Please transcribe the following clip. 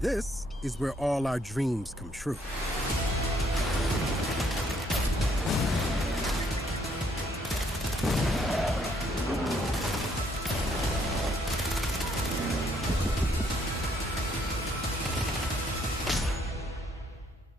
This is where all our dreams come true.